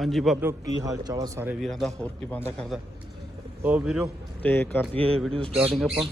ਹਾਂਜੀ ਬਾਬਿਓ ਕੀ ਹਾਲ ਚਾਲ ਆ ਸਾਰੇ ਵੀਰਾਂ ਦਾ? ਹੋਰ ਕੀ ਬੰਦਾ ਕਰਦਾ? ਉਹ ਵੀਰੋ, ਤੇ ਕਰ ਦਈਏ ਵੀਡੀਓ ਸਟਾਰਟਿੰਗ ਆਪਾਂ।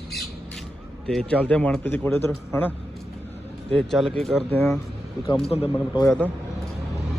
ਤੇ ਚੱਲਦੇ ਆ ਮਨਪ੍ਰੀਤ ਦੇ ਕੋਲੇ ਉਧਰ ਹਨਾ? ਤੇ ਚੱਲ ਕੇ ਕਰਦੇ ਆ ਕੋਈ ਕੰਮ ਧੰਦੇ ਮਨ ਮਟੋਇਆ ਤਾਂ।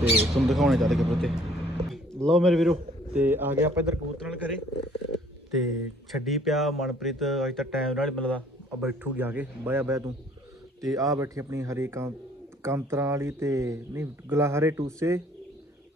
ਤੇ ਤੁਹਾਨੂੰ ਦਿਖਾਉਣੇ ਚੱਲ ਕੇ ਫਿਰ ਲਓ ਮੇਰੇ ਵੀਰੋ, ਤੇ ਆ ਗਿਆ ਆਪਾਂ ਇਧਰ ਕਬੂਤਰਾਂ ਨਾਲ ਘਰੇ। ਤੇ ਛੱਡੀ ਪਿਆ ਮਨਪ੍ਰੀਤ, ਅਜੇ ਤੱਕ ਟਾਈਮ ਨਾਲ ਮਿਲਦਾ। ਆ ਬੈਠੂਗੀ ਆ ਕੇ ਬਾਇਆ ਬਾਇਆ ਤੂੰ। ਤੇ ਆ ਬੈਠੀ ਆਪਣੀ ਹਰੇ ਕਾਂ ਕਾਂਤਰਾਂ ਵਾਲੀ ਤੇ, ਨਹੀਂ ਗਲਾਹਰੇ ਟੂਸੇ।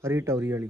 ਹਰੀ ਟੌਰੀ ਵਾਲੀ।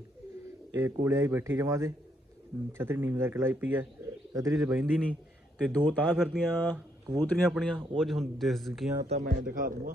ਇਹ ਕੋਲੇ ਆਈ ਬੈਠੀ ਜਮਾ ਤੇ। ਹਮ, ਛਤਰੀ ਨੀਵੀਂ ਕਰਕੇ ਲਾਈ ਪਈ ਐ। ਛਤਰੀ ਤੇ ਬਹਿੰਦੀ ਨਹੀਂ ਤੇ ਦੋ ਤਾਂ ਫਿਰਦੀਆਂ ਕਬੂਤਰੀਆਂ ਆਪਣੀਆਂ। ਉਹ ਜੇ ਹੁਣ ਦਿਸ ਗਈਆਂ ਤਾਂ ਮੈਂ ਦਿਖਾ ਦੂੰਗਾ।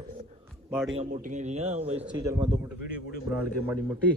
ਬਾੜੀਆਂ ਮੋਟੀਆਂ ਜੀਆਂ ਵੈਸੇ ਹੀ ਮੈਂ ਦੋ ਮਿੰਟ ਵੀਡੀਓ ਵੀਡੀਓ ਬਣਾ ਲਈਏ ਮਾੜੀ ਮੋਟੀ।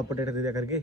ਅਪਡੇਟ ਦੇ ਦਿਆ ਕਰਕੇ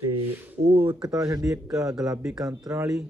ਤੇ ਉਹ ਇੱਕ ਤਾਂ ਛੱਡੀ ਇੱਕ ਗੁਲਾਬੀ ਕਾਂਤਰਾਂ ਵਾਲੀ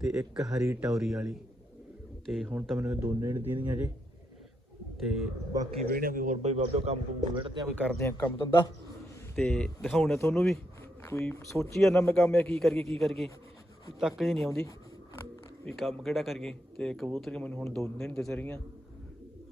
ਤੇ ਇੱਕ ਹਰੀ ਟੌਰੀ ਵਾਲੀ। ਤੇ ਹੁਣ ਤਾਂ ਮੈਨੂੰ ਦੋਨੇ ਨਹੀਂ ਦੇਣੀਆਂ ਜੇ। ਤੇ ਬਾਕੀ ਵੇੜਿਆਂ ਵੀ ਹੋਰ ਬਈ ਬਾਬੇ ਕੰਮ ਕੁਮ ਵੇੜਦੇ ਆ ਕੋਈ ਕਰਦੇ ਆ ਕੰਮ ਧੰਦਾ। ਤੇ ਦਿਖਾਉਣਾ ਤੁਹਾਨੂੰ ਵੀ। ਕੋਈ ਸੋਚੀ ਜਾਂਦਾ ਮੈਂ ਕੰਮ ਆ ਕੀ ਕਰੀਏ ਕੀ ਕਰੀਏ। ਕੋਈ ਤੱਕ ਹੀ ਨਹੀਂ ਆਉਂਦੀ। ਵੀ ਕੰਮ ਕਿਹੜਾ ਕਰੀਏ। ਤੇ ਕਬੂਤਰੀਆਂ ਮੈਨੂੰ ਹੁਣ ਦੋ ਦਿਨ ਦਿਸ ਰਹੀਆਂ।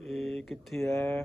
ਇਹ ਕਿੱਥੇ ਐ?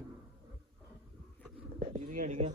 ਜਿਹੜੀਆਂ ਜਿਹੜੀਆਂ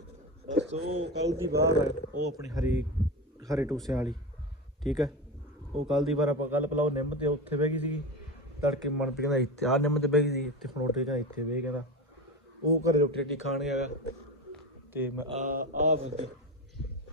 ਬਸ ਉਹ ਕੱਲ ਦੀ ਬਾਹਰ ਹੈ ਉਹ ਆਪਣੀ ਹਰੀ, ਹਰੇ ਟੂਸਿਆਂ ਵਾਲੀ। ਠੀਕ ਹੈ ਉਹ ਕੱਲ ਦੀ ਵਾਰ ਆਪਾਂ ਕੱਲ ਪਲਾਉ ਨਿੰਮ ਤੇ ਉੱਥੇ ਬਹਿ ਗਈ ਸੀਗੀ। ਤੜਕੇ ਮਨਪ੍ਰੀਤ ਕਹਿੰਦਾ ਇੱਥੇ ਆ ਨਿੰਮ ਤੇ ਬਹਿ ਗਈ ਸੀ। ਇੱਥੇ ਫਨੋਟੇ ਕਹਿੰਦਾ ਇੱਥੇ ਬਹਿ ਕਹਿੰਦਾ। ਉਹ ਘਰੇ ਰੋਟੀ ਰੋਟੀ ਖਾਣ ਗਿਆ। ਤੇ ਮੈਂ ਆ ਆ ਬੰਦੀ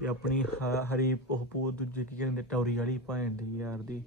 ਤੇ ਆਪਣੀ ਹ- ਹਰੀ ਉਹ ਪੂ ਦੂਜੇ ਕੀ ਕਹਿੰਦੇ ਟੌਰੀ ਵਾਲੀ ਭੈਣ ਦੀ ਯਾਰ ਦੀ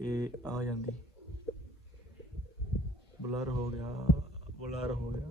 ਇਹ ਆ ਜਾਂਦੀ। ਬਲਰ ਹੋ ਗਿਆ ਬਲਰ ਹੋ ਗਿਆ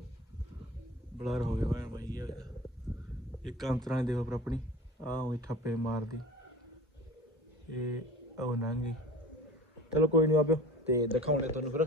ਬਲਰ ਹੋ ਗਿਆ ਭੈਣ ਭਾਈ ਇਹ ਇੱਕ ਅੰਤਰਾਂ ਦੇਖੋ ਪਰ ਆਪਣੀ ਆ ਉਹ ਠੱਪੇ ਮਾਰਦੀ। ਇਹ ਉਹ ਨੰਗੀ। ਚਲੋ ਕੋਈ ਨਹੀਂ ਆਬਿਓ ਤੇ ਦਿਖਾਉਣੇ ਤੁਹਾਨੂੰ ਫਿਰ।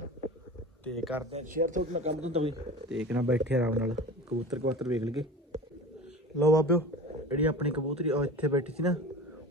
ਤੇ ਕਰਦੇ ਆ ਸ਼ੇਅਰ ਤੁਹਾਡੇ ਨਾਲ ਕੰਮ ਵੀ। ਤੇ ਇੱਕ ਨਾ ਬੈਠੇ ਆਰਾਮ ਨਾਲ ਕਬੂਤਰ ਕਬੂਤਰ ਵੇਖ ਲਈਏ। ਲਓ ਬਾਬਿਓ, ਜਿਹੜੀ ਆਪਣੀ ਕਬੂਤਰੀ ਉਹ ਇੱਥੇ ਬੈਠੀ ਸੀ ਨਾ,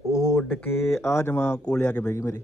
ਉਹ ਉੱਡ ਕੇ ਆ ਜਮਾ ਕੋਲੇ ਆ ਕੇ ਬਹਿ ਗਈ ਮੇਰੇ।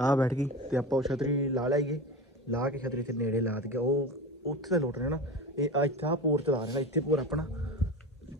ਆ ਬੈਠ ਗਈ ਤੇ ਆਪਾਂ ਉਹ ਛਤਰੀ ਲਾ ਲਈਏ। ਲਾ ਕੇ ਛਤਰੀ ਤੇ ਨੇੜੇ ਲਾ ਦਈਏ ਉਹ ਉੱਥੇ ਤਾਂ ਲੁੱਟ ਰਿਹਾ ਨਾ। ਇਹ ਆ ਇੱਥੇ ਆ ਪੋਰ ਚਲਾ ਰਿਹਾ ਇੱਥੇ ਪੋਰ ਆਪਣਾ।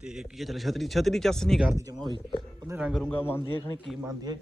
ਤੇ ਕੀ ਚੱਲ ਛਤਰੀ ਛਤਰੀ ਚੱਸ ਨਹੀਂ ਕਰਦੀ ਜਮਾ ਹੋਈ ਉਹਨੇ ਰੰਗ ਰੁੰਗਾ ਮੰਨਦੀ ਹੈ, ਖਣੀ ਕੀ ਮੰਨਦੀ ਹੈ।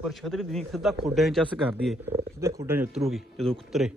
ਪਰ ਛਤਰੀ ਦੀ ਸਿੱਧਾ ਖੁੱਡਾਂ 'ਚ ਚੱਸ ਕਰਦੀ ਹੈ। ਸਿੱਧੇ ਖੁੱਡਾਂ 'ਚ ਉਤਰੂਗੀ, ਜਦੋਂ ਉਤਰੇ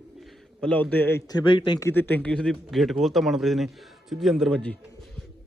ਪਹਿਲਾਂ ਉਹਦੇ ਇੱਥੇ ਬਈ ਟੈਂਕੀ ਤੇ ਟੈਂਕੀ ਦੀ ਗੇਟ ਖੋਲਤਾ ਮਨਪ੍ਰੀਤ ਨੇ, ਸਿੱਧੀ ਅੰਦਰ ਵੱਜੀ।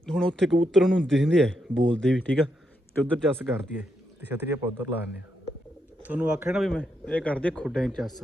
ਹੁਣ ਉੱਥੇ ਕਬੂਤਰ ਨੂੰ ਦਿਖਦੇ ਆ, ਬੋਲਦੇ ਵੀ, ਠੀਕ ਆ? ਤੇ ਉਧਰ ਚੱਸ ਕਰਦੀ ਐ ਤੇ ਛਤਰੀ ਆਪਾਂ ਉਧਰ ਲਾ ਦਿੰਦੇ ਆ। ਤੁਹਾਨੂੰ ਆਖਿਆ ਨਾ ਵੀ ਮੈਂ ਇਹ ਕਰਦੇ ਖੁੱਡਾਂ 'ਚ ਚੱਸ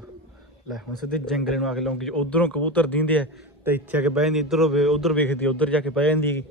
ਲੈ, ਹੁਣ ਸਿੱਧੇ ਜੰਗਲੇ ਨੂੰ ਆ ਕੇ ਲਾਉਂਗੀ। ਉਧਰੋਂ ਕਬੂਤਰ ਦਿੰਦੇ ਆ ਤੇ ਇੱਥੇ ਆ ਕੇ ਬਹਿ ਜਾਂਦੀ, ਇਧਰੋਂ ਉਧਰ ਵੇਖਦੀ, ਉਧਰ ਜਾ ਕੇ ਬਹਿ ਜਾਂਦੀ ਹੈਗੀ।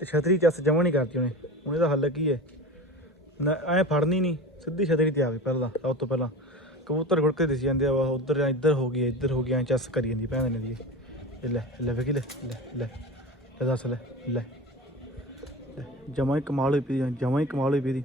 ਤੇ ਛਤਰੀ ਚੱਸ ਜਮਾ ਨਹੀਂ ਕਰਦੀ ਉਹਨੇ। ਹੁਣ ਇਹਦਾ ਹੱਲ ਕੀ ਹੈ? ਨਾ, ਐ ਫੜਨੀ ਨਹੀਂ। ਸਿੱਧੀ ਛਤਰੀ ਤੇ ਆ ਗਈ ਪਹਿਲਾਂ, ਸਭ ਤੋਂ ਪਹਿਲਾਂ। ਕਬੂਤਰ ਗੁੜਕੇ ਦਿਸ ਜਾਂਦੇ ਆ ਉਧਰ ਜਾਂ ਇੱਧਰ ਹੋ ਗਈ ਇੱਧਰ ਹੋ ਗਈ ਐ ਚੱਸ ਕਰੀ ਜਾਂਦੀ, ਭੈਣ ਨੇ ਦੀ ਲੈ ਲੈ ਵੇਖੀ, ਲੈ ਲੈ ਲੈ। ਲੈ ਦੱਸ ਲੈ ਲੈ। ਜਮਾ ਹੀ ਕਮਾਲ ਹੋਈ ਪਈ ਜਮਾ ਹੀ ਕਮਾਲ ਹੋਈ ਪਈ ਦੀ।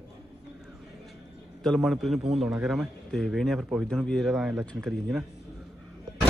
ਚਲ ਮਨਪ੍ਰੀਤ ਨੂੰ ਫੋਨ ਲਾਉਣਾ ਕਰਾਂ ਮੈਂ, ਤੇ ਵੇਹਨੇ ਫਿਰ ਪੁੱਛਦੇ ਨੂੰ ਵੀ ਇਹਦਾ ਐ ਲੱਛਣ ਕਰੀ ਜਾਂਦੀ ਨਾ।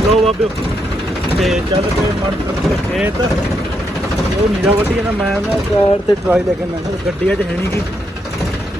ਲੋ ਬਾਬਿਓ, ਤੇ ਚੱਲ ਪਏ ਮਨਪ੍ਰੀਤ ਦੇ ਖੇਤ। ਉਹ ਨੀਰਾ ਵੱਢੀ ਨਾ, ਮੈਂ ਨਾ ਕਾਰ ਤੇ ਟਰਾਈ ਲੈ ਕੇ ਮੈਂ ਗੱਡੀ ਅੱਜ ਹੈ ਨਹੀਂ ਗੀ।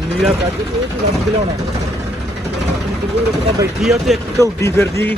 ਨੀਰਾ ਕੱਢ ਕੇ ਉਹ ਚੀਜ਼ਾਂ ਲਾਉਣਾ ਬੈਠੀ ਆ ਤੇ ਇੱਕ ਢੌਡੀ ਫਿਰਦੀ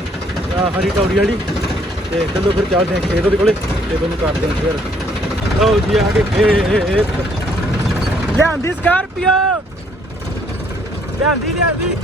ਹਰੀ ਟੌੜੀ ਵਾਲੀ। ਤੇ ਚਲੋ ਫਿਰ ਚੱਲਦੇ ਆ ਖੇਤ ਉਹਦੇ ਕੋਲੇ, ਤੇ ਤੁਹਾਨੂੰ ਕਰਦੇ ਆ ਫਿਰ। ਲਿਆਂਦੀ ਸਕਾਰਪੀਓ ਲਿਆਂਦੀ ਲਿਆਂਦੀ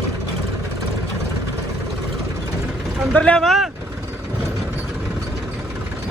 ਅੰਦਰ ਲਿਆਵਾਂ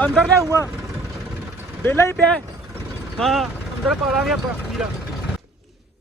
ਅੰਦਰ ਲਿਆਉਂਗਾ ਵਿਹਲਾ ਹੀ ਪਿਆ ਹੈ। ਹਾਂ ਅੰਦਰ ਪਾ ਲਾਂਗੇ ਆਪਾਂ ਵੀਰਾ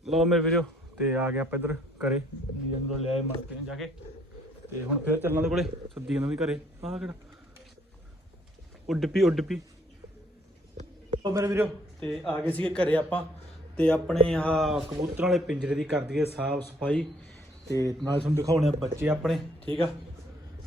ਲਓ ਮੇਰੇ ਵੀਰੋ ਤੇ ਆ ਗਿਆ ਆਪਾਂ ਇੱਧਰ ਘਰੇ ਜੀ ਅੰਦਰ ਲਿਆਏ ਮਾਰਤੇ ਜਾ ਕੇ ਤੇ ਹੁਣ ਫੇਰ ਚੱਲਣਾ ਦੇ ਕੋਲੇ ਸੱਦੀ ਇਹਨਾਂ ਵੀ ਘਰੇ ਆਹ ਕਿਹੜਾ ਉੱਡ ਪੀ ਉੱਡ ਪੀ ਲਓ ਮੇਰੇ ਵੀਰੋ, ਤੇ ਆ ਗਏ ਸੀਗੇ ਘਰੇ ਆਪਾਂ, ਤੇ ਆਪਣੇ ਆਹ ਕਬੂਤਰਾਂ ਵਾਲੇ ਪਿੰਜਰੇ ਦੀ ਕਰ ਦਈਏ ਸਾਫ਼ ਸਫ਼ਾਈ, ਤੇ ਨਾਲ ਤੁਹਾਨੂੰ ਦਿਖਾਉਣੇ ਆ ਬੱਚੇ ਆਪਣੇ, ਠੀਕ ਆ?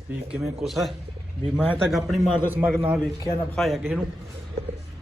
ਵੀ ਕਿਵੇਂ ਕੁਛ ਹੈ ਵੀ ਮੈਂ ਤਾਂ ਆਪਣੀ ਮਾਰਦਾ ਸਮਗ ਨਾ ਵੇਖਿਆ, ਨਾ ਵਿਖਾਇਆ ਕਿਸੇ ਨੂੰ,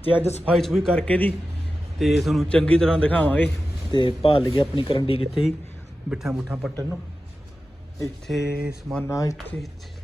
ਤੇ ਅੱਜ ਸਫ਼ਾਈ ਸੁਫਾਈ ਕਰਕੇ ਦੀ, ਤੇ ਤੁਹਾਨੂੰ ਚੰਗੀ ਤਰ੍ਹਾਂ ਦਿਖਾਵਾਂਗੇ, ਤੇ ਭਾਲ ਲਈ ਆਪਣੀ ਕਰੰਡੀ ਕਿੱਥੇ ਸੀ ਬਿੱਠਾ ਮੁੱਠਾ ਪੱਟਣ ਨੂੰ। ਇੱਥੇ ਸਮਾਨਾ ਇੱਥੇ ਇੱਥੇ।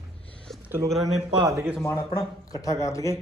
ਚਲੋ ਕਰਾਂ ਨੇ ਭਾਲ ਲਈਏ ਸਮਾਨ ਆਪਣਾ, ਇਕੱਠਾ ਕਰ ਲਈਏ।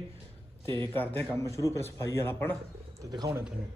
ਤੇ ਕਰਦੇ ਆ ਕੰਮ ਸ਼ੁਰੂ, ਫਿਰ ਸਫ਼ਾਈ ਵਾਲਾ ਆਪਣਾ ਤੇ ਦਿਖਾਉਣੇ ਤੁਹਾਨੂੰ।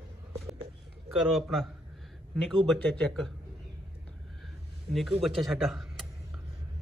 ਕਰੋ ਆਪਣਾ। ਨਿਕੂ ਬੱਚਾ ਚੈੱਕ ਨਿਕੂ ਬੱਚਾ ਛੱਡਾ।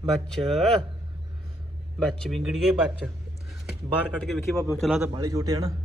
ਬੱਚ। ਬੱਚ ਵਿੰਗੜੀਏ ਬੱਚ। ਬਾਹਰ ਕੱਢ ਕੇ ਵੇਖੀ ਬਾਬੇ ਚਲਾ ਤਾਂ ਬਾਲੇ ਛੋਟੇ ਹਨ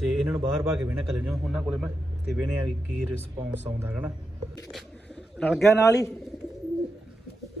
ਤੇ ਇਹਨਾਂ ਨੂੰ ਬਾਹਰ ਪਾ ਕੇ ਵੇਣਾ ਕੱਲੇ ਨੂੰ, ਉਹਨਾਂ ਕੋਲੇ ਮੈਂ। ਤੇ ਵੇਣੇ ਆ ਵੀ ਕੀ ਰਿਸਪੌਂਸ ਆਉਂਦਾ ਹੈਗਾ ਰਲ ਗਿਆ ਨਾਲ ਹੀ।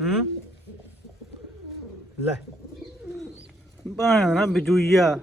ਹੂੰ? ਲੈ। ਬਾਣਾ ਨਾ ਬਿਜੂਈਆ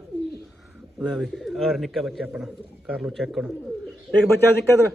ਲੈ ਵੀ। ਆਰ ਨਿੱਕਾ ਬੱਚਾ ਆਪਣਾ, ਕਰ ਲੋ ਚੈੱਕ ਹੁਣ। ਇੱਕ ਬੱਚਾ ਨਿੱਕਾ ਇਧਰ।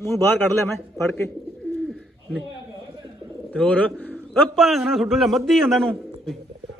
ਮੂੰਹ ਬਾਹਰ ਕੱਢ ਲਿਆ ਮੈਂ, ਫੜ ਕੇ। ਤੇ ਹੋਰ ਆਪਾਂ ਨਾ ਛੁੱਟੋ ਜਾਂ ਮੱਧੀ ਜਾਂਦਾ ਨੂੰ।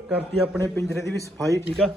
ਕਰਤੀ ਆਪਣੇ ਪਿੰਜਰੇ ਦੀ ਵੀ ਸਫ਼ਾਈ, ਠੀਕ ਆ?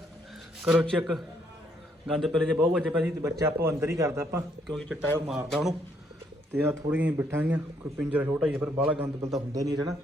ਕਰੋ ਚੈੱਕ ਗੰਦ ਪਹਿਲੇ ਜੇ ਬਹੁਤ ਵੱਜੇ ਪੈ ਸੀ, ਤੇ ਬੱਚਾ ਆਪਾਂ ਅੰਦਰ ਹੀ ਕਰਦਾ ਆਪਾਂ, ਕਿਉਂਕਿ ਚਿੱਟਾ ਉਹ ਮਾਰਦਾ ਉਹਨੂੰ। ਤੇ ਆ ਥੋੜੀਆਂ ਹੀ ਬਿਠਾਂਗੀਆਂ ਕੋਈ ਪਿੰਜਰਾ ਛੋਟਾ ਹੀ ਆ ਫਿਰ ਬਾਹਲਾ ਗੰਦ ਬਿਲਦਾ ਹੁੰਦਾ ਨਹੀਂ ਰਹਿਣਾ।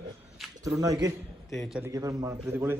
ਚਲੋ ਨਹਾਈ ਗਏ ਤੇ ਚੱਲੀਏ ਫਿਰ ਮਨਪ੍ਰੀਤ ਕੋਲੇ।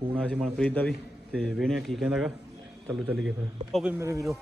ਫੋਨ ਆ ਸੀ ਮਨਪ੍ਰੀਤ ਦਾ ਵੀ। ਤੇ ਵੇਹਣਿਆ ਕੀ ਕਹਿੰਦਾਗਾ ਚਲੋ ਚੱਲੀਏ ਫਿਰ। ਉਹ ਵੀ ਮੇਰੇ ਵੀਰੋ।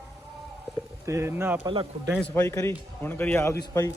ਤੇ ਨਾ ਪਹਿਲਾਂ ਖੁੱਡਾਂ ਦੀ ਸਫ਼ਾਈ ਕਰੀ, ਹੁਣ ਕਰੀ ਆਪ ਦੀ ਸਫ਼ਾਈ।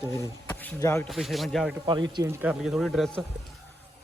ਤੇ ਜਾਕਟ ਪਿੱਛੇ ਮੈਂ ਜਾਕਟ ਪਾ ਲਈ ਚੇਂਜ ਕਰ ਲਈ ਥੋੜੀ ਡਰੈਸ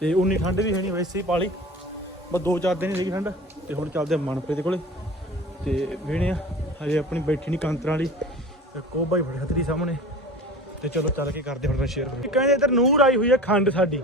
ਤੇ ਉਨੀ ਠੰਡ ਵੀ ਹੈ ਨਹੀਂ ਵੈਸੇ ਹੀ ਪਾ ਲਈ। ਬਸ ਦੋ ਚਾਰ ਦਿਨ ਹੀ ਰਹੀ ਠੰਡ, ਤੇ ਹੁਣ ਚੱਲਦੇ ਆ ਦੇ ਕੋਲੇ। ਤੇ ਵੇਣੇ ਆ, ਹਜੇ ਆਪਣੀ ਬੈਠੀ ਨਹੀਂ ਕਾਂਤਰਾਂ ਵਾਲੀ। ਕੋ ਬਾਈ ਫੜੇ ਖਤਰੀ ਸਾਹਮਣੇ। ਤੇ ਚਲੋ ਚੱਲ ਕੇ ਕਰਦੇ ਹੁਣ ਸ਼ੇਅਰ ਕਹਿੰਦੇ ਇੱਧਰ ਨੂਰ ਆਈ ਹੋਈ ਹੈ ਖੰਡ ਸਾਡੀ।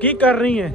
ਕੀ ਕਰ ਰਹੀ ਹੈ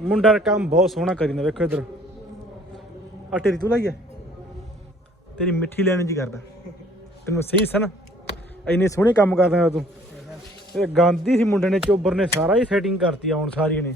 ਮੁੰਡਾ ਦਾ ਕੰਮ ਬਹੁਤ ਸੋਹਣਾ ਕਰੀ ਨਾ ਵੇਖੋ ਇਧਰ। ਆ ਤੇਰੀ ਤੂੰ ਲਾਈ ਹੈ ਤੇਰੀ ਮਿੱਠੀ ਲੈਣ ਜੀ ਕਰਦਾ। ਤੈਨੂੰ ਸਹੀ ਸਨ ਇੰਨੇ ਸੋਹਣੇ ਕੰਮ ਕਰਦਾ ਤੂੰ। ਇਹ ਗਾਂਧੀ ਸੀ ਮੁੰਡੇ ਨੇ, ਚੋਬਰ ਨੇ ਸਾਰਾ ਹੀ ਸੈਟਿੰਗ ਕਰਤੀ ਆ ਹੁਣ ਸਾਰੀ ਨੇ।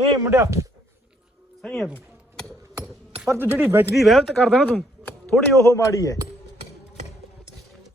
ਏ ਮੁੰਡਿਆ, ਸਹੀ ਆ ਤੂੰ। ਪਰ ਤੂੰ ਜਿਹੜੀ ਵਿੱਚ ਦੀ ਵਹਿਬਤ ਕਰਦਾ ਨਾ ਤੂੰ ਥੋੜੀ ਉਹ ਮਾੜੀ ਹੈ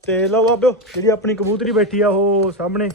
ਤੇ ਲਓ ਬਾਬਿਓ, ਜਿਹੜੀ ਆਪਣੀ ਕਬੂਤਰੀ ਬੈਠੀ ਆ ਉਹ ਸਾਹਮਣੇ,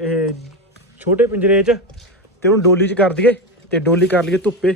ਇਹ ਛੋਟੇ ਪਿੰਜਰੇ 'ਚ। ਤੇ ਉਹਨੂੰ ਡੋਲੀ 'ਚ ਕਰ ਦਈਏ ਤੇ ਡੋਲੀ ਕਰ ਲਈਏ ਧੁੱਪੇ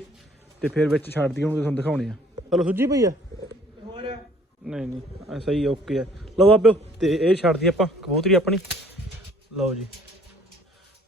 ਤੇ ਫਿਰ ਵਿੱਚ ਛੱਡ ਦਈਏ ਉਹਨੂੰ ਤੁਹਾਨੂੰ ਦਿਖਾਉਣੇ ਆ। ਚਲੋ ਸੁੱਜੀ ਪਈ ਆ? ਨਹੀਂ ਨਹੀਂ ਆ ਸਹੀ ਓਕੇ ਆ। ਲਓ ਬਾਬਿਓ ਤੇ ਇਹ ਛੱਡ ਦਈਏ ਆਪਾਂ ਕਬੂਤਰੀ ਆਪਣੀ। ਲਓ ਜੀ।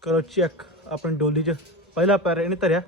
ਕਰੋ ਚੈੱਕ ਆਪਣੀ ਡੋਲੀ 'ਚ। ਪਹਿਲਾ ਪੈਰ ਇਹਨੇ ਧਰਿਆ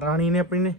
ਰਾਣੀ ਨੇ ਆਪਣੀ ਨੇ।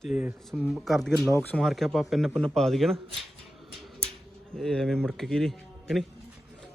ਤੇ ਸਮ- ਕਰ ਦਈਏ ਲੌਕ ਸਮਾਰ ਕੇ ਆਪਾਂ ਪਿੰਨ ਪੁੰਨ ਪਾ ਦਈਏ ਨਾ। ਇਹ ਐਵੇਂ ਮੁੜ ਕੇ ਕੀ ਨਹੀਂ ਕਿ ਨਹੀਂ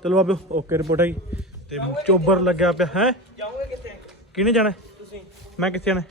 ਚਲੋ ਬਾਬਿਓ ਓਕੇ ਰਿਪੋਰਟ ਹੈਗੀ। ਤੇ ਚੋਬਰ ਲੱਗਿਆ ਪਿਆ ਹੈ? ਜਾਓਗੇ ਕਿੱਥੇ? ਕਿਹਨੇ ਜਾਣਾ? ਤੁਸੀਂ। ਮੈਂ ਕਿੱਥੇ ਜਾਣਾ?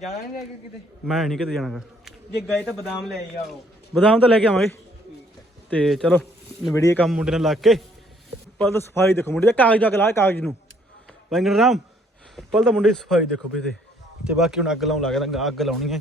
ਜਾਣਾ ਨਹੀਂ ਹੈਗਾ ਕਿਤੇ? ਮੈਂ ਨਹੀਂ ਕਿਤੇ ਜਾਣਾਗਾ ਜੇ ਗਏ ਤਾਂ ਬਦਾਮ ਲੈ ਆਓ। ਬਦਾਮ ਤਾਂ ਲੈ ਕੇ ਆਵਾਂਗੇ। ਤੇ ਚਲੋ ਨਵੀੜੀਏ ਕੰਮ ਮੁੰਡੇ ਨਾਲ ਲੱਗ ਕੇ। ਪਹਿਲਾਂ ਤਾਂ ਸਫ਼ਾਈ ਦੇਖੋ ਮੁੰਡੇ ਦਾ ਕਾਗਜ਼ ਲਾ ਕਾਗਜ਼ ਨੂੰ। ਵੈਂਗਣ ਰਾਮ। ਪਹਿਲਾਂ ਤਾਂ ਮੁੰਡੇ ਸਫ਼ਾਈ ਦੇਖੋ ਵੀ ਤੇ। ਤੇ ਬਾਕੀ ਹੁਣ ਅੱਗ ਲਾਉਣ ਲੱਗ ਰਿਹਾ ਅੱਗ ਲਾਉਣੀ ਹੈ।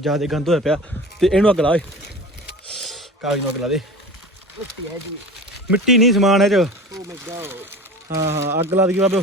ਜ਼ਿਆਦਾ ਗੰਦ ਹੋਇਆ ਪਿਆ। ਤੇ ਇਹਨੂੰ ਅੱਗ ਲਾ ਓਏ। ਕਾਗਜ਼ ਨੂੰ ਅੱਗ ਲਾ ਦੇ। ਕੁੱਤੀ ਹੈ ਜੀ। ਮਿੱਟੀ ਨਹੀਂ ਸਮਾਨ ਹੈ ਚ। ਹਾਂ ਹਾਂ ਅੱਗ ਲਾ ਦਈਏ ਬਾਬਿਓ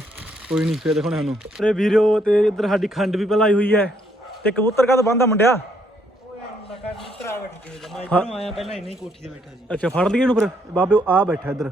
ਕੋਈ ਨਹੀਂ ਫੇਰ ਦੇਖੋਣੇ ਸਾਨੂੰ ਅਰੇ ਵੀਰੋ, ਤੇ ਇੱਧਰ ਸਾਡੀ ਖੰਡ ਵੀ ਪਹਿਲਾਂ ਹੋਈ ਹੈ। ਤੇ ਕਬੂਤਰ ਕਦ ਬੰਦਾ ਮੁੰਡਿਆ? ਅੱਛਾ, ਫੜ ਲਈਏ ਇਹਨੂੰ ਫਿਰ। ਬਾਬਿਓ ਆ ਬੈਠਾ ਇੱਧਰ।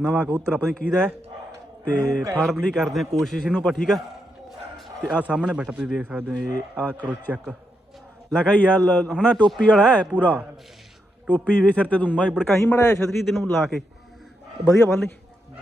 ਨਵਾਂ ਕਬੂਤਰ, ਪਤਾ ਨਹੀਂ ਕਿਹਦਾ ਹੈ। ਤੇ ਫੜਨ ਦੀ ਕਰਦੇ ਆ ਕੋਸ਼ਿਸ਼ ਇਹਨੂੰ ਆਪਾਂ, ਠੀਕ ਆ? ਤੇ ਆ ਸਾਹਮਣੇ ਬੈਠਾ, ਤੁਸੀਂ ਦੇਖ ਸਕਦੇ ਹੋ, ਇਹ ਆ ਕਰੋ ਚੈੱਕ। ਲਗਾਈ ਆ, ਲ- ਹਨਾ, ਟੋਪੀ ਵਾਲਾ ਹੈ ਪੂਰਾ। ਟੋਪੀ ਵੀ ਸਿਰ ਤੇ ਤੂੰ ਮੈਂ ਬੜਕਾਈ ਮੜਾ ਛਤਰੀ ਤੈਨੂੰ ਲਾ ਕੇ। ਵਧੀਆ ਬੰਨ ਲਈ।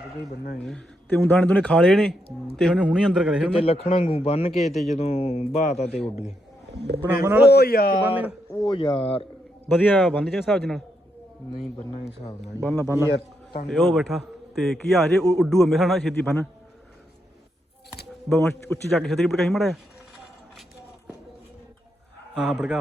ਕੋਈ ਬੰਨਾਂਗੇ ਤੇ ਉਹ ਦਾਣੇ ਦੁਨੇ ਖਾ ਲਏ ਨੇ ਤੇ ਹੁਣ ਹੁਣੀ ਅੰਦਰ ਕਰੇ ਤੇ ਲੱਖਣਾ ਗੂ ਬੰਨ ਕੇ ਤੇ ਜਦੋਂ ਬਾਤਾ ਤੇ ਉੱਡ ਗਏ ਨਾਲ ਓ ਯਾਰ ਵਧੀਆ ਬੰਨ ਜੇ ਹਿਸਾਬ ਦੇ ਨਾਲ। ਨਹੀਂ ਬੰਨਾਂਗੇ ਹਿਸਾਬ ਨਾਲ। ਬੰਨ ਲਾ ਬੰਨ ਲਾ। ਤੇ ਉਹ ਬੈਠਾ। ਤੇ ਕੀ ਆ ਜੇ ਉਹ ਉੱਡੂ ਮੇਰਾ ਨਾਲ ਛੇਤੀ ਬਨ ਬਸ ਉੱਚੀ ਜਾ ਕੇ ਛਤਰੀ ਹਾਂ ਬੜਕਾ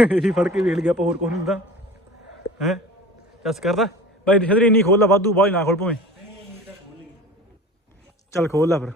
ਇਹੀ ਫੜ ਕੇ ਆਪਾਂ ਹੋਰ ਨਹੀਂ ਹੁੰਦਾ। ਹੈ? ਚੱਸ ਕਰਦਾ। ਭਾਈ ਛਤਰੀ ਇੰਨੀ ਖੋਲ ਲਾ ਵਾਧੂ ਬਾਈ ਨਾ ਖੋਲ ਪਵੇਂ ਚੱਲ ਖੋਲ ਲਾ ਫਿਰ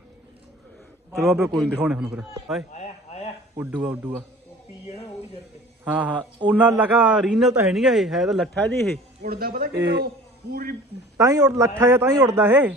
ਚਲੋ ਆਪੇ ਕੋਈ ਨਹੀਂ ਦਿਖਾਉਣੇ ਹੁਣ ਫਿਰ ਹਾਏ ਆਇਆ ਆਇਆ ਉੱਡੂ ਆ ਉੱਡੂ ਆ ਟੋਪੀ ਹੈ ਨਾ ਉਹਦੀ ਕਰਕੇ ਹਾਂ ਹਾਂ ਉਹਨਾਂ ਲਗਾ ਰੀਨਲ ਤਾਂ ਹੈ ਨਹੀਂ ਇਹ ਹੈ ਤਾਂ ਲੱਠਾ ਜੀ ਇਹ ਉੜਦਾ ਪਤਾ ਕਿੰਨਾ ਉਹ ਪੂਰੀ ਤਾਂ ਹੀ ਉੱਡ ਲੱਠਾ ਜਾਂ ਤਾਂ ਹੀ ਉੱਡਦਾ ਇਹ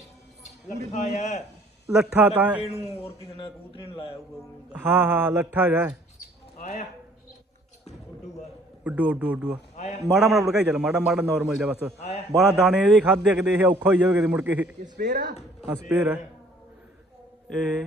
ਲੱਖਾ ਆ ਲੱਠਾ ਤਾਂ ਇਹਨੂੰ ਹੋਰ ਕਿਸੇ ਨੇ ਕਬੂਤਰੀ ਨੇ ਲਾਇਆ ਹੋਊਗਾ ਉਹਨੂੰ। ਹਾਂ ਹਾਂ ਲੱਠਾ ਜਾ ਆਇਆ ਉੱਡੂਗਾ ਉੱਡੂ ਉੱਡੂ ਉੱਡੂ। ਮਾੜਾ ਮਾੜਾ ਬੜਕਾਈ ਚੱਲ ਮਾੜਾ ਮਾੜਾ ਨਾਰਮਲ ਜਾ ਬਸ। ਬੜਾ ਦਾਣੇ ਇਹਦੇ ਖਾਦੇ ਕਿਤੇ ਇਹ ਔਖਾ ਹੋਈ ਜਾਵੇ ਕਿਤੇ ਮੁੜ ਕੇ ਇਹ ਸਪੇਰ ਆ? ਹਾਂ ਸਪੇਅਰ ਹੈ ਇਹ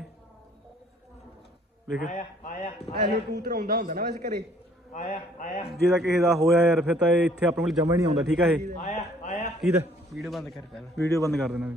ਵੇਖ। ਆਇਆ ਆਇਆ ਆਇਆ। ਕਬੂਤਰ ਆਉਂਦਾ ਹੁੰਦਾ ਨਾ ਵੈਸੇ ਘਰੇ। ਆਇਆ ਆਇਆ। ਜਿਹਦਾ ਕਿਸੇ ਦਾ ਹੋਇਆ ਯਾਰ ਫਿਰ ਤਾਂ ਇਹ ਇੱਥੇ ਆਪਣੇ ਕੋਲ ਜਮਾ ਹੀ ਨਹੀਂ ਆਉਂਦਾ ਠੀਕ ਆ ਇਹ? ਆਇਆ ਆਇਆ। ਕਿਹਦਾ ਵੀਡੀਓ ਬੰਦ ਕਰ ਪਹਿਲਾਂ। ਵੀਡੀਓ ਬੰਦ ਕਰ ਦੇਣਾ ਵੀ।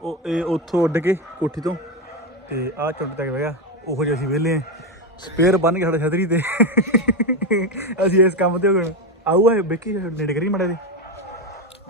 ਉਹ ਇਹ ਉੱਥੋਂ ਉੱਡ ਕੇ ਕੋਠੀ ਤੋਂ। ਤੇ ਆਹ ਚੁੰਡ ਤੱਕ ਵਗਾ ਉਹੋ ਜਿਹੇ ਅਸੀਂ ਵਿਹਲੇ ਆ। ਸਪੇਅਰ ਬੰਨ ਕੇ ਸਾਡੇ ਛਤਰੀ ਤੇ। ਅਸੀਂ ਇਸ ਕੰਮ ਤੇ ਹੋ ਗਏ ਆਊ ਆ ਬੇਕੀ ਨੇੜੇ ਕਰੀ ਮੜਾ ਦੇ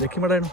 ਦੇਖੀ ਮੜਾ ਇਹਨੂੰ।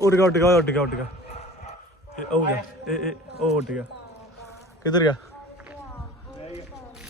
ਉੱਡ ਗਿਆ ਉੱਡ ਗਿਆ ਉੱਡ ਗਿਆ ਉੱਡ ਗਿਆ। ਇਹ ਉਹ ਗਿਆ। ਇਹ ਇਹ, ਉਹ ਉੱਡ ਗਿਆ। ਕਿੱਧਰ ਗਿਆ?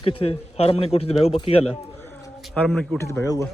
ਕਿੱਥੇ? ਹਰਮਨ ਦੀ ਕੋਠੀ ਤੇ ਬਹਿ ਗਿਆ ਪੱਕੀ ਗੱਲ ਆ। ਹਰਮਨ ਦੀ ਕੋਠੀ ਤੇ ਬਹਿ ਗਿਆ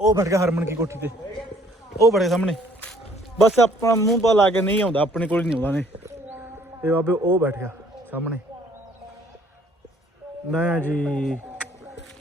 ਉਹ ਬੈਠ ਗਿਆ ਹਰਮਨ ਕੀ ਕੋਠੀ ਤੇ। ਉਹ ਬੜੇ ਸਾਹਮਣੇ। ਬਸ ਆਪਾਂ ਮੂੰਹ ਪਾ ਲਾ ਕੇ ਨਹੀਂ ਆਉਂਦਾ, ਆਪਣੇ ਕੋਲ ਨਹੀਂ ਆਉਂਦਾ ਨੇ। ਇਹ ਬਾਬੇ ਉਹ ਬੈਠ ਗਿਆ ਸਾਹਮਣੇ। ਨਾ ਜੀ।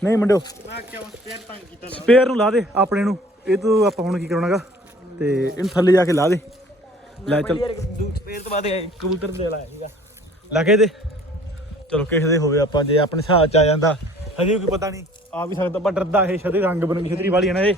ਨਹੀਂ ਮੁੰਡਿਓ ਮੈਂ ਕਿਹਾ ਸਪੇਰ ਤੰਗ ਕੀਤਾ ਸਪੇਅਰ ਨੂੰ ਲਾ ਦੇ ਆਪਣੇ ਨੂੰ। ਇਹ ਤੋਂ ਆਪਾਂ ਹੁਣ ਕੀ ਕਰਾਉਣਾਗਾ? ਤੇ ਇਹਨੂੰ ਥੱਲੇ ਜਾ ਕੇ ਲਾ ਦੇ। ਲੈ ਚੱਲ। ਸਪੇਰ ਤੋਂ ਬਾਅਦ ਇਹ ਕਬੂਤਰ ਦੇ ਲਾਇਆ ਸੀਗਾ ਲਾਗੇ ਦੇ। ਚਲੋ ਕਿਸੇ ਦੇ ਹੋਵੇ ਆਪਾਂ ਜੇ ਆਪਣੇ ਹਿਸਾਬ ਚ ਆ ਜਾਂਦਾ। ਹਜੇ ਕੋਈ ਪਤਾ ਨਹੀਂ ਆ ਵੀ ਸਕਦਾ ਪਰ ਡਰਦਾ ਇਹ ਛਤਰੀ ਰੰਗ ਬਰੰਗੀ ਛਤਰੀ ਵਾਲੀ ਹੈ ਨਾ ਇਹ।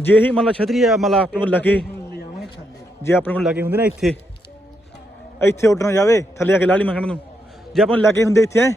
ਜੇ ਹੀ ਮੰਨ ਲਾ ਛਤਰੀ ਆ ਮੰਨ ਲਾ ਆਪਣੇ ਕੋਲ ਲੱਗੇ। ਜੇ ਆਪਣੇ ਕੋਲ ਲੱਗੇ ਹੁੰਦੇ ਨਾ ਇੱਥੇ। ਇੱਥੇ ਉੱਡਣਾ ਜਾਵੇ ਥੱਲੇ ਆ ਕੇ ਲਾਲੀ ਮੰਗਣ ਨੂੰ। ਜੇ ਆਪਾਂ ਲੱਗੇ ਹੁੰਦੇ ਇੱਥੇ ਐ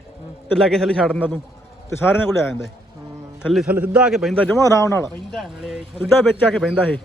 ਤੇ ਲੱਗੇ ਥੱਲੇ ਛੱਡ ਦਿੰਦਾ ਤੂੰ। ਤੇ ਸਾਰਿਆਂ ਕੋਲ ਆ ਜਾਂਦਾ ਇਹ। ਥੱਲੇ ਥੱਲੇ ਸਿੱਧਾ ਆ ਕੇ ਬਹਿੰਦਾ ਜਮਾ ਆਰਾਮ ਨਾਲ। ਪੈਂਦਾ ਨਾਲੇ ਸਿੱਧਾ ਵਿੱਚ ਆ ਕੇ ਬਹਿੰਦਾ ਇਹ।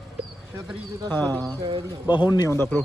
ਛਤਰੀ ਹਾਂ। ਬਾ ਹੁਣ ਨਹੀਂ ਆਉਂਦਾ ਪ੍ਰੋ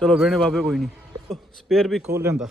ਚਲੋ ਵੇਣੇ ਬਾਬੇ ਕੋਈ ਨਹੀਂ। ਸਪੇਅਰ ਵੀ ਖੋਲ ਲੈਂਦਾ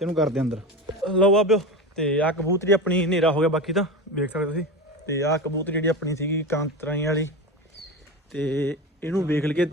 ਤੈਨੂੰ ਕਰਦੇ ਅੰਦਰ। ਲਓ ਬਾਬਿਓ ਤੇ ਆ ਕਬੂਤਰੀ ਆਪਣੀ ਹਨੇਰਾ ਹੋ ਗਿਆ ਬਾਕੀ ਤਾਂ ਵੇਖ ਸਕਦੇ ਤੁਸੀਂ। ਤੇ ਆ ਕਬੂਤਰੀ ਜਿਹੜੀ ਆਪਣੀ ਸੀਗੀ ਕਾਂਤਰਾਈ ਵਾਲੀ। ਤੇ ਇਹਨੂੰ ਵੇਖ ਲਈਏ।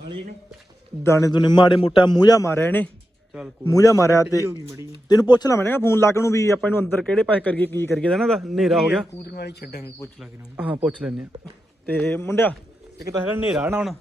ਦਾਣੇ ਦੁਨੇ ਮਾੜੇ ਮੋਟਾ ਮੂੰਹ ਜਾ ਮਾਰਿਆ ਇਹਨੇ। ਚੱਲ ਮੂੰਹ ਜਾ ਮਾਰਿਆ ਤੇ ਹੋ ਗਈ ਮੜੀ। ਤੈਨੂੰ ਪੁੱਛ ਲਾ ਮੈਂ ਫੋਨ ਲਾ ਕੇ ਨੂੰ ਵੀ ਆਪਾਂ ਇਹਨੂੰ ਅੰਦਰ ਕਿਹੜੇ ਪਾਸੇ ਕਰੀਏ ਕੀ ਕਰੀਏ ਦਾ ਨਾ ਦਾ ਹਨੇਰਾ ਹੋ ਗਿਆ। ਕੂਦਰੀਆਂ ਵਾਲੀ ਛੱਡਾਂਗੇ ਪੁੱਛ ਲਾ ਕੇ ਨਾ ਹਾਂ ਪੁੱਛ ਲੈਨੇ ਆ ਤੇ ਮੁੰਡਿਆ ਇੱਕ ਤਾਂ ਹੈਗਾ ਹਨੇਰਾ ਨਾ ਹੁਣ।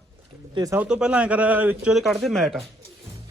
ਤੇ ਸਭ ਤੋਂ ਪਹਿਲਾਂ ਐ ਕਰ ਵਿੱਚੋਂ ਦੇ ਕੱਢ ਦੇ ਮੈਟ।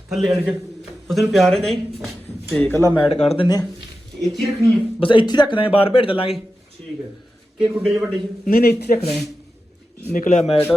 ਥੱਲੇ ਵਾਲੇ ਚ। ਉਸ ਨੂੰ ਪਿਆਰੇ ਨਹੀਂ? ਤੇ ਇਕੱਲਾ ਮੈਟ ਕੱਢ ਦਿੰਨੇ ਆ ਇੱਥੇ ਹੀ ਰੱਖਣੀ ਹੈ? ਬਸ ਇੱਥੇ ਹੀ ਰੱਖ ਦਾਂਗੇ ਬਾਹਰ ਭੇਜ ਚੱਲਾਂਗੇ ਠੀਕ ਹੈ। ਕਿ ਖੁੱਡੇ ਚ ਵੱਡੇ ਚ ਨਹੀਂ ਨਹੀਂ ਇੱਥੇ ਹੀ ਰੱਖ ਦਾਂਗੇ। ਨਿਕਲਿਆ ਮੈਟ।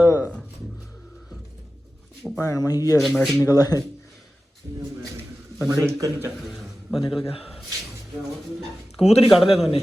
ਉਹ ਭੈਣ ਮਹੀ ਇਹ ਮੈਟ ਨਿਕਲਦਾ ਹੈ। ਬਸ ਨਿਕਲ ਨਹੀਂ ਚੱਕਦੇ ਬਸ ਨਿਕਲ ਗਿਆ ਕਬੂਤਰ ਹੀ ਕੱਢ ਲਿਆ ਤੂੰ ਇਹਨੇ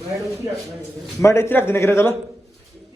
ਮੈਂ ਉੱਥੇ ਰੱਖਣਾ ਹੈ ਮੈਟ ਇੱਥੇ ਰੱਖ ਦੇਣੇ ਕਿਰੇ ਚੱਲ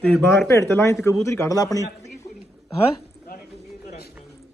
ਤੇ ਬਾਹਰ ਭੇਡ ਚੱਲਾਂਗੇ ਤੇ ਕਬੂਤਰ ਹੀ ਕੱਢ ਲਾ ਆਪਣੀ ਹੈ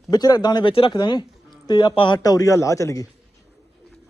ਵਿੱਚ ਰੱਖ ਦਾਣੇ ਵਿੱਚ ਰੱਖ ਦਾਂਗੇ ਤੇ ਆਪਾਂ ਆਹ ਟੌਰੀਆ ਲਾ ਚੱਲ ਗਏ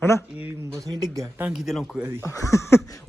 ਹਨਾ ਇਹ ਬਸ ਹੀ ਡਿੱਗਾ ਟਾਂਗੀ ਤੇ ਲੌਂਕ ਗਿਆ ਸੀ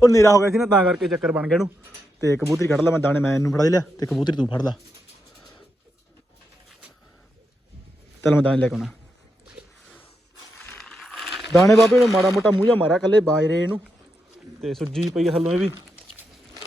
ਉਹ ਨੇਰਾ ਹੋ ਗਿਆ ਸੀ ਨਾ ਤਾਂ ਕਰਕੇ ਚੱਕਰ ਬਣ ਗਿਆ ਇਹਨੂੰ ਤੇ ਕਬੂਤਰੀ ਕੱਢ ਲਾ ਮੈਂ ਦਾਣੇ ਮੈਂ ਇਹਨੂੰ ਫੜਾ ਲਿਆ ਤੇ ਕਬੂਤਰੀ ਤੂੰ ਫੜ ਲਾ ਚੱਲ ਮੈਂ ਦਾਣੇ ਲੈ ਕੇ ਆਉਣਾ ਦਾਣੇ ਬਾਬੇ ਨੂੰ ਮਾੜਾ ਮੋਟਾ ਮੂੰਹ ਜਾ ਮਾਰਿਆ ਕੱਲੇ ਬਾਜਰੇ ਇਹਨੂੰ ਤੇ ਸੁੱਜੀ ਪਈ ਥੱਲੋਂ ਇਹ ਵੀ।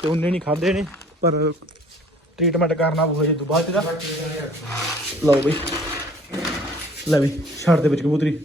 ਤੇ ਉਹਨੇ ਨਹੀਂ ਖਾਦੇ ਨੇ ਪਰ ਟ੍ਰੀਟਮੈਂਟ ਕਰਨਾ ਪਊਗਾ ਜੇ ਦੁਬਾਰਾ ਚ ਦਾ। ਲਓ ਬਈ। ਲੈ ਵੀ ਛੱਡ ਦੇ ਵਿੱਚ ਕਬੂਤਰੀ।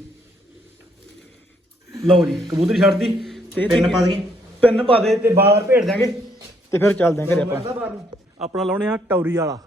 ਲਓ ਜੀ ਕਬੂਤਰੀ ਛੱਡਦੀ ਤੇ ਪਿੰਨ ਪਾ ਦਈਏ? ਪਿੰਨ ਪਾ ਦੇ ਤੇ ਬਾਹਰ ਭੇੜ ਦਾਂਗੇ ਤੇ ਫਿਰ ਚੱਲਦੇ ਆਂ ਘਰੇ ਆਪਾਂ। ਆਪਣਾ ਲਾਉਣੇ ਆ ਟੌਰੀ ਵਾਲਾ।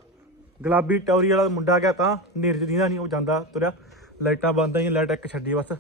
ਗੁਲਾਬੀ ਟੌਰੀ ਵਾਲਾ ਮੁੰਡਾ ਗਿਆ ਤਾਂ ਨੇਰ ਚ ਦੀਦਾ ਨਹੀਂ ਉਹ ਜਾਂਦਾ ਤੁਰਿਆ। ਲਾਈਟਾਂ ਬੰਦ ਆਈਆਂ ਲਾਈਟ ਇੱਕ ਛੱਡੀ ਬਸ।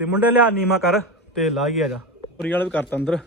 ਤੇ ਮੁੰਡੇ ਲਿਆ ਨੀਮਾ ਕਰ ਤੇ ਲਾ ਹੀ ਆ ਜਾ। ਟੌਰੀ ਵਾਲਾ ਵੀ ਕਰਤਾ ਅੰਦਰ।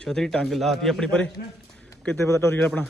ਛਤਰੀ ਟੰਗ ਲਾਤੀ ਆਪਣੀ ਪਰੇ। ਕਿਤੇ ਪਤਾ ਟੌਰੀ ਵਾਲਾ ਆਪਣਾ?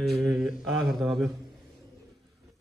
ਇਹ ਆ ਕਰਦਾ ਬਾਬਿਓ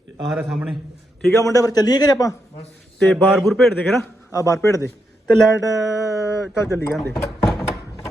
ਤੇ ਆਹ ਰ ਸਾਹਮਣੇ। ਠੀਕ ਆ ਮੁੰਡੇ ਫਿਰ ਚੱਲੀਏ ਘਰੇ ਆਪਾਂ? ਤੇ ਬਾਰ ਬੂਰ ਭੇੜ ਦੇ ਕਰਾ ਆ ਬਾਰ ਭੇੜ ਦੇ। ਤੇ ਲਾਈਟ ਚੱਲ ਚੱਲੀ ਜਾਂਦੇ।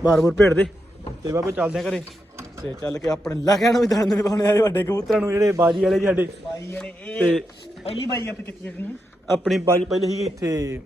ਬਾਰ ਬੂਰ ਭੇੜ ਦੇ। ਤੇ ਬਾਬੇ ਚੱਲਦੇ ਆ ਘਰੇ। ਤੇ ਚੱਲ ਕੇ ਆਪਣੇ ਲਾਖਿਆਂ ਨੂੰ ਵੀ ਦਾਣੇ ਪਾਉਣੇ ਆ। ਵੱਡੇ ਕਬੂਤਰਾਂ ਨੂੰ ਜਿਹੜੇ ਬਾਜੀ ਵਾਲੇ ਜੀ ਸਾਡੇ। ਬਾਈ ਵਾਲੇ ਇਹ ਤੇ ਪਹਿਲੀ ਬਾਈ ਆਪਾਂ ਕਿੱਥੇ ਛੱਡਣੀ ਆਪਣੀ ਬਾਜੀ ਪਹਿਲੇ ਸੀਗੀ ਇੱਥੇ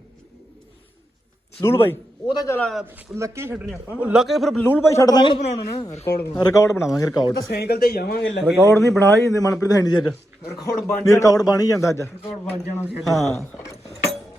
ਲੂਲ ਬਾਈ। ਉਹ ਤਾਂ ਚਲਾ ਲੱਕੇ ਛੱਡਣੇ ਆਪਾਂ। ਉਹ ਲੱਕੇ ਫਿਰ ਲੂਲ ਬਾਈ ਛੱਡ ਦਾਂਗੇ। ਬਣਾਉਣਾ ਨਾ ਰਿਕਾਰਡ ਬਣਾਉਣਾ। ਰਿਕਾਰਡ ਬਣਾਵਾਂਗੇ ਰਿਕਾਰਡ ਤਾਂ ਸਾਈਕਲ ਤੇ ਜਾਵਾਂਗੇ ਲੱਗੇ ਰਿਕਾਰਡ ਨਹੀਂ ਬਣਾ ਹੀ ਦਿੰਦੇ ਮਨਪ੍ਰੀਤ ਹੈ ਨਹੀਂ ਅੱਜ। ਰਿਕਾਰਡ ਬਣ ਵੀ ਰਿਕਾਰਡ ਬਣ ਹੀ ਜਾਂਦਾ ਅੱਜ। ਰਿਕਾਰਡ ਬਣ ਜਾਣਾ ਸੀ ਹਾਂ।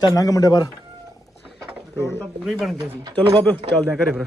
ਚੱਲ ਲੰਘ ਮੁੰਡੇ ਬਾਹਰ। ਰਿਕਾਰਡ ਤਾਂ ਪੂਰਾ ਹੀ ਬਣ ਗਿਆ ਸੀ। ਚਲੋ ਬਾਬੇ ਚੱਲਦੇ ਆ ਘਰੇ ਫਿਰ।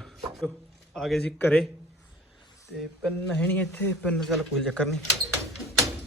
ਆ ਗਏ ਸੀ ਘਰੇ। ਤੇ ਪੈਨ ਹੈ ਨਹੀਂ ਇੱਥੇ ਪੈਨ ਚੱਲ ਕੋਈ ਚੱਕਰ ਨਹੀਂ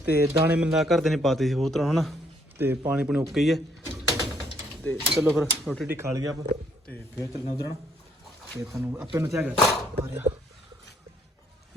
ਤੇ ਦਾਣੇ ਮੰਦਾ ਘਰ ਦੇ ਨੇ ਪਾਤੇ ਸੀ ਕਬੂਤਰਾਂ ਨੂੰ ਨਾ ਤੇ ਪਾਣੀ ਪੁਣੀ ਓਕੇ ਹੀ ਹੈ। ਤੇ ਚਲੋ ਫਿਰ ਰੋਟੀ ਟੀ ਖਾ ਲਿਆ ਆਪਾਂ ਤੇ ਫਿਰ ਚੱਲਣਾ ਉਧਰ ਨਾ ਤੇ ਤੁਹਾਨੂੰ ਆਪੇ ਨੂੰ ਚਾਹ ਆ ਰਿਹਾ।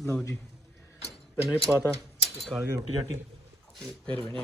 ਲਓ ਜੀ, ਤੈਨੂੰ ਵੀ ਪਾਤਾ ਤੇ ਖਾ ਲਈਏ ਰੋਟੀ ਜਾਟੀ ਤੇ ਫਿਰ ਵੇਣੇ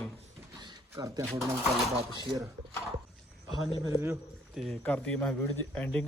ਕਰਦੇ ਆ ਤੁਹਾਡੇ ਨਾਲ ਗੱਲਬਾਤ ਸ਼ੇਅਰ ਹਾਂਜੀ ਮੇਰੇ ਵੀਰੋ, ਤੇ ਕਰਦੀ ਮੈਂ ਵੀਡੀਓ ਦੀ ਐਂਡਿੰਗ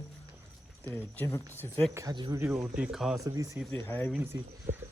ਤੇ ਜਿਵੇਂ ਤੁਸੀਂ ਵੇਖਿਆ ਜੀ ਵੀਡੀਓ ਓਡੀ ਖਾਸ ਵੀ ਸੀ ਤੇ ਹੈ ਵੀ ਨਹੀਂ ਸੀ।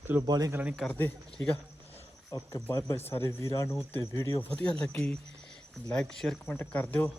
ਚਲੋ ਬਾਲੀਆਂ ਗੱਲਾਂ ਕਰਦੇ, ਠੀਕ ਆ? ਓਕੇ, ਬਾਏ ਬਾਏ ਸਾਰੇ ਵੀਰਾਂ ਨੂੰ ਤੇ ਵੀਡੀਓ ਵਧੀਆ ਲੱਗੀ ਲਾਈਕ ਸ਼ੇਅਰ ਕਮੈਂਟ ਕਰ ਦਿਓ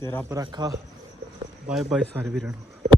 ਤੇ ਰੱਬ ਰੱਖਾ। ਬਾਏ ਬਾਏ ਸਾਰੇ ਵੀਰਾਂ ਨੂੰ।